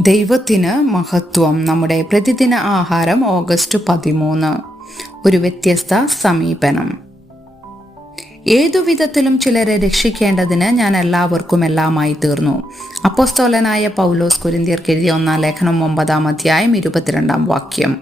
ദൈവത്തിന് മഹത്വം. നമ്മുടെ പ്രതിദിന ആഹാരം ഓഗസ്റ്റ് പതിമൂന്ന്. ഒരു വ്യത്യസ്ത സമീപനം. ഏതു വിധത്തിലും ചിലരെ രക്ഷിക്കേണ്ടതിന് ഞാൻ എല്ലാവർക്കും എല്ലാമായി തീർന്നു. അപ്പോസ്തോലനായ പൗലോസ് കുരിന്തിയർക്ക് എഴുതിയ ഒന്നാം ലേഖനം ഒമ്പതാം അധ്യായം ഇരുപത്തിരണ്ടാം വാക്യം.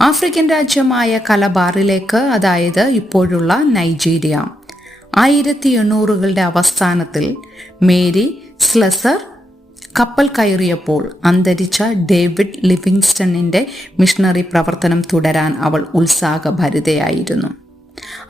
ആഫ്രിക്കൻ രാജ്യമായ കലബാറിലേക്ക് അതായത് ഇപ്പോഴുള്ള നൈജീരിയ. ആയിരത്തി എണ്ണൂറുകളുടെ അവസാനത്തിൽ മേരി സ്ലസർ കപ്പൽ കയറിയപ്പോൾ അന്തരിച്ച ഡേവിഡ് ലിവിങ്സ്റ്റണിന്റെ മിഷണറി പ്രവർത്തനം തുടരാൻ അവൾ ഉത്സാഹഭരിതയായിരുന്നു.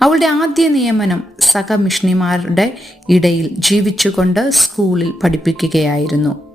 അവളുടെ ആദ്യ നിയമനം സഹമിഷണിമാരുടെ ഇടയിൽ ജീവിച്ചുകൊണ്ട് സ്കൂളിൽ പഠിപ്പിക്കുകയായിരുന്നു.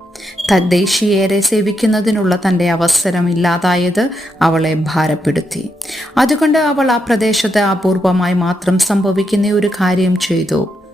തദ്ദേശീയരെ സേവിക്കുന്നതിനുള്ള തന്റെ അവസരം ഇല്ലാതായത് അവളെ ഭാരപ്പെടുത്തി. അതുകൊണ്ട് അവൾ ആ പ്രദേശത്ത് അപൂർവമായി മാത്രം സംഭവിക്കുന്ന ഒരു കാര്യം ചെയ്തു.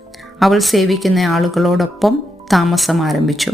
അവൾ സേവിക്കുന്ന ആളുകളോടൊപ്പം താമസം ആരംഭിച്ചു.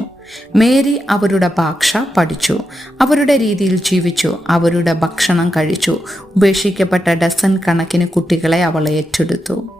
മേരി അവരുടെ ഭാഷ പഠിച്ചു. അവരുടെ രീതിയിൽ ജീവിച്ചു. അവരുടെ ഭക്ഷണം കഴിച്ചു. ഉപേക്ഷിക്കപ്പെട്ട ഡസൻ കണക്കിന് കുട്ടികളെ അവൾ ഏറ്റെടുത്തു.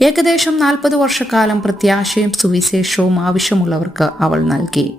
ഏകദേശം നാൽപ്പത് വർഷക്കാലം പ്രത്യാശയും സുവിശേഷവും ആവശ്യമുള്ളവർക്ക് അവൾ നൽകി.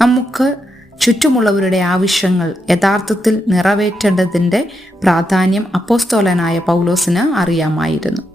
നമുക്ക് ചുറ്റുമുള്ളവരുടെ ആവശ്യങ്ങൾ യഥാർത്ഥത്തിൽ നിറവേറ്റേണ്ടതിന്റെ പ്രാധാന്യം അപ്പോസ്തോലനായ പൗലോസിന് അറിയാമായിരുന്നു.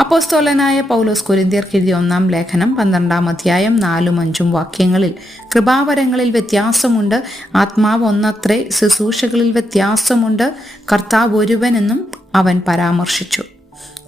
അപ്പോസ്തോലനായ പൗലോസ് കുരിന്തിയർക്ക് എഴുതിയ ഒന്നാം ലേഖനം പന്ത്രണ്ടാം അധ്യായം നാലും അഞ്ചും വാക്യങ്ങളിൽ കൃപാവരങ്ങളിൽ വ്യത്യാസമുണ്ട്. ആത്മാവ് ഒന്നത്രേ ശുശ്രൂഷകളിൽ വ്യത്യാസമുണ്ട്. കർത്താവ് ഒരുവനെന്നും അവൻ പരാമർശിച്ചു.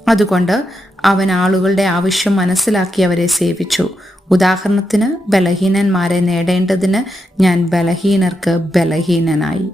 അതുകൊണ്ട് അവൻ ആളുകളുടെ ആവശ്യം മനസ്സിലാക്കി അവരെ സേവിച്ചു. ഉദാഹരണത്തിന് ബലഹീനന്മാരെ നേടേണ്ടതിന് ഞാൻ ബലഹീനർക്ക് ബലഹീനനായി.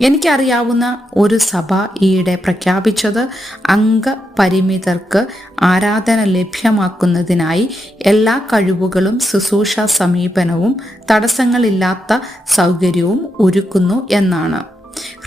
എനിക്കറിയാവുന്ന ഒരു സഭ ഈയിടെ പ്രഖ്യാപിച്ചത് അംഗപരിമിതർക്ക് ആരാധന ലഭ്യമാക്കുന്നതിനായി എല്ലാ കഴിവുകളും ശുശ്രൂഷ സമീപനവും തടസ്സങ്ങളില്ലാത്ത സൗകര്യവും ഒരുക്കുന്നു എന്നാണ്.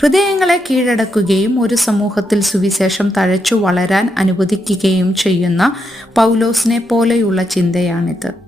ഹൃദയങ്ങളെ കീഴടക്കുകയും ഒരു സമൂഹത്തിൽ സുവിശേഷം തഴച്ചു വളരാൻ അനുവദിക്കുകയും ചെയ്യുന്ന പൗലോസിനെ പോലെയുള്ള ചിന്തയാണിത്.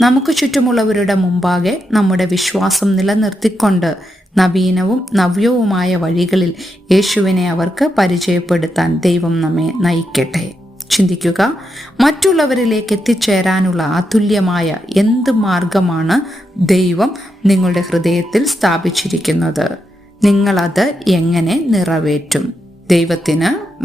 നമുക്ക് ചുറ്റുമുള്ളവരുടെ മുമ്പാകെ നമ്മുടെ വിശ്വാസം നിലനിർത്തിക്കൊണ്ട് നവീനവും നവ്യവുമായ വഴികളിൽ യേശുവിനെ അവർക്ക് പരിചയപ്പെടുത്താൻ ദൈവം നമ്മെ നയിക്കട്ടെ. ചിന്തിക്കുക മറ്റുള്ളവരിലേക്ക് എത്തിച്ചേരാനുള്ള അതുല്യമായ എന്ത് മാർഗമാണ് ദൈവം നിങ്ങളുടെ ഹൃദയത്തിൽ സ്ഥാപിച്ചിരിക്കുന്നത്? നിങ്ങളത് എങ്ങനെ നിറവേറ്റും? ദൈവത്തിന്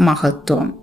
മഹത്വം.